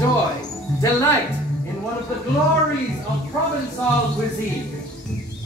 enjoy, delight in one of the glories of Provençal cuisine.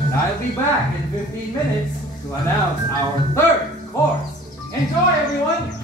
And I'll be back in 15 minutes to announce our third course. Enjoy, everyone!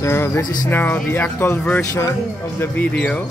So this is now the actual version of the video.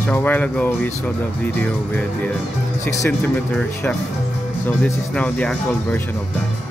So a while ago we saw the video with the 6 centimeter chef. So this is now the actual version of that.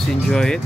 Let's enjoy it.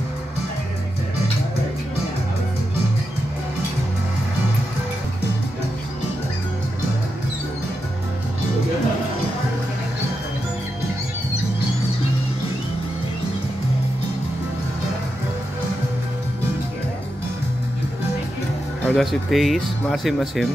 How does it taste? Masim-masim.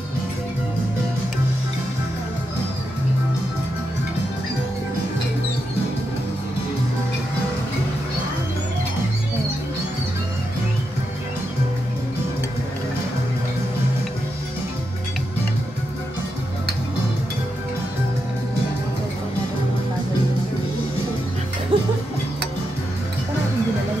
Parang hindi na lang.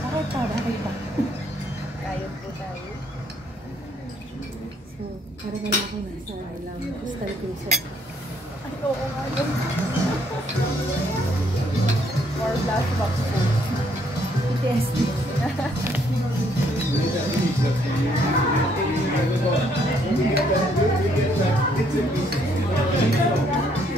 Bakit pa? Bakit pa? Kayod po tayo. So, parang wala ako nasa lang postal cruiser. Ay, oo nga yun. Or flashback po. PTSD.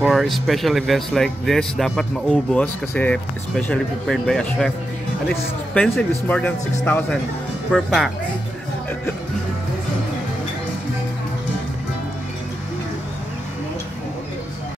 For special events like this, dapat maubos kasi especially prepared by a chef. And it's expensive, it's more than 6,000 per pack.